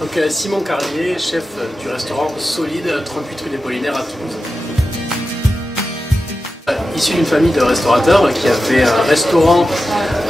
Donc euh, Simon Carlier, chef du restaurant Solide, 38 rue des Polinaires à Toulouse. Euh, issu d'une famille de restaurateurs qui avait un restaurant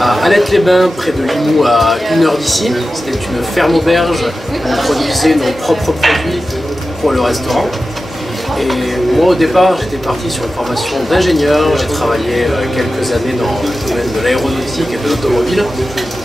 à Alette-les-Bains, près de Limoux, à une heure d'ici. C'était une ferme auberge où on produisait nos propres produits pour le restaurant. Et moi au départ j'étais parti sur une formation d'ingénieur, j'ai travaillé euh, quelques années dans le domaine de l'aéronautique et de l'automobile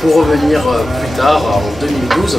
pour revenir plus tard en 2012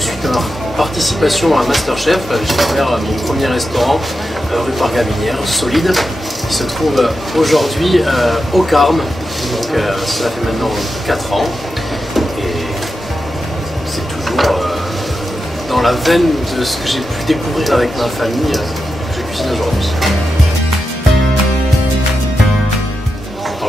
suite à ma participation à Masterchef, j'ai ouvert mon premier restaurant euh, rue Pargaminière, Solide, qui se trouve aujourd'hui euh, au Carme. Donc euh, cela fait maintenant 4 ans et c'est toujours dans la veine de ce que j'ai pu découvrir avec ma famille que je cuisine aujourd'hui.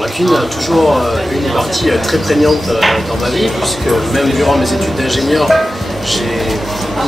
la cuisine a toujours une partie très prégnante dans ma vie, puisque même durant mes études d'ingénieur, j'ai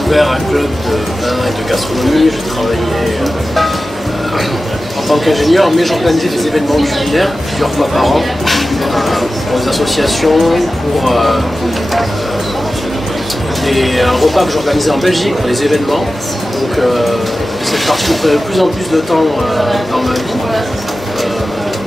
ouvert un club de vin et de gastronomie, j'ai travaillé euh, en tant qu'ingénieur, mais j'organisais des événements culinaires plusieurs fois par an euh, pour des associations, pour euh, des repas que j'organisais en Belgique pour des événements. Donc cette partie prenait de plus en plus de temps dans ma vie,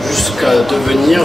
jusqu'à devenir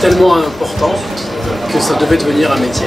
tellement important que ça devait devenir un métier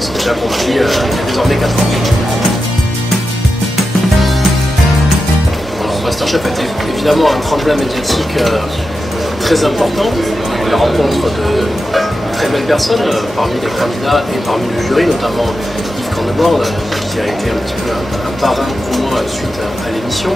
ce que j'ai accompli euh, il y a désormais 4 ans. Masterchef a été évidemment un tremplin médiatique euh, très important, la rencontre de très belles personnes euh, parmi les candidats et parmi le jury, notamment Yves Candebord, qui a été un petit peu un, parrain pour moi suite à, l'émission.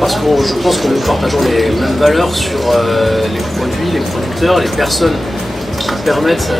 Parce que je pense que nous partageons les mêmes valeurs sur les produits, les producteurs, les personnes qui permettent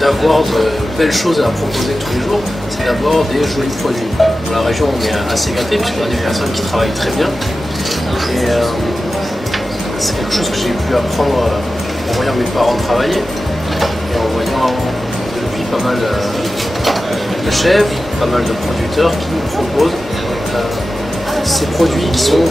d'avoir de belles choses à proposer tous les jours, c'est d'abord des jolis produits. Dans la région, on est assez gâté puisqu'on a des personnes qui travaillent très bien. Et euh, c'est quelque chose que j'ai pu apprendre euh, en voyant mes parents travailler et en voyant depuis pas mal euh, de chefs, pas mal de producteurs qui nous proposent ces produits qui sont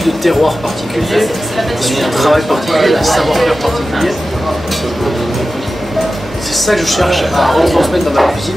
issus de terroirs particuliers, issus d'un travail particulier, d'un savoir-faire particulier. C'est ça que je cherche à retransmettre dans ma cuisine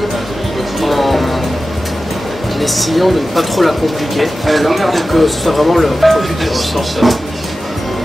en essayant de ne pas trop la compliquer, pour que ce soit vraiment le produit qui ressorte.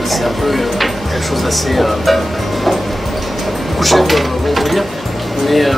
C'est un peu euh, quelque chose d'assez euh, couché, on va dire, mais euh,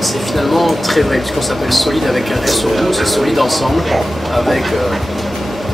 c'est finalement très vrai, puisqu'on s'appelle solide avec un S au c'est solide ensemble, avec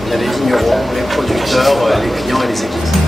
il y a les vignerons, les producteurs, les clients et les équipes.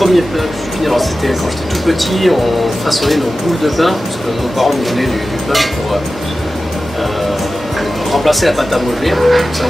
premier plat que cuisiné, c'était quand j'étais tout petit, on façonnait nos boules de pain, parce que nos parents nous donnaient du, pain pour euh, euh, remplacer la pâte à modeler. Ça, au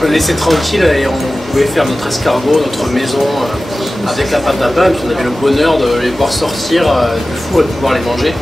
on le laissait tranquille et on pouvait faire notre escargot, notre maison euh, avec la pâte à pain. Puis on avait le bonheur de les voir sortir du four et de pouvoir les manger.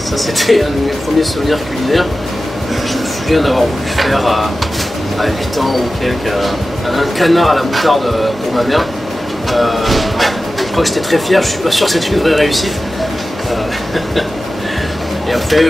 Ça, c'était un de mes premiers souvenirs culinaires. D'avoir voulu faire à, 8 ans ou quelques un canard à la moutarde pour ma mère. Euh, je crois que j'étais très fier, je suis pas sûr que c'était une vraie réussite. Euh, et après,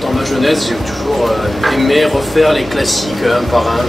dans ma jeunesse, j'ai toujours euh, aimé refaire les classiques un par un.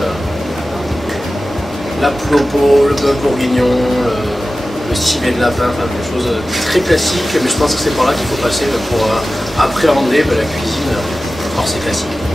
La plopo, le bœuf bourguignon, le, civet de lapin, enfin des choses très classiques, mais je pense que c'est par là qu'il faut passer pour appréhender bah, la cuisine hors ces classiques.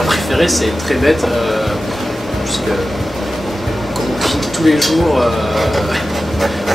Préféré, c'est très bête puisque comme on cuisine tous les jours, euh,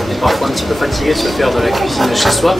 on est parfois un petit peu fatigué de se faire de la cuisine chez soi.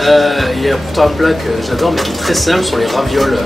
Euh, il y a pourtant un plat que j'adore mais qui est très simple sur les ravioles.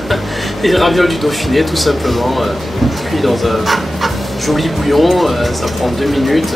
les ravioles du Dauphiné tout simplement, euh, cuit dans un joli bouillon, ça prend deux minutes,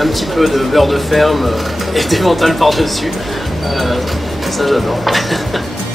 un petit peu de beurre de ferme et des mentales par-dessus. ça j'adore.